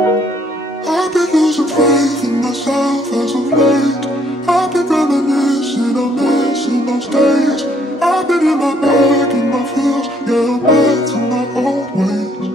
I've been losing faith in myself as of late. I've been reminiscing, I'm missing those days. I've been in my bag, in my feels, yeah, I'm back to my old ways.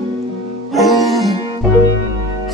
Oh,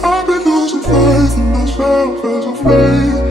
I've been losing faith in myself as of late.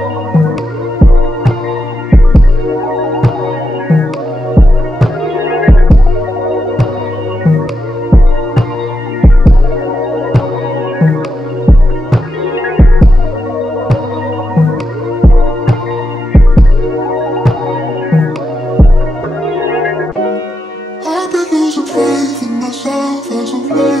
Myself as of late.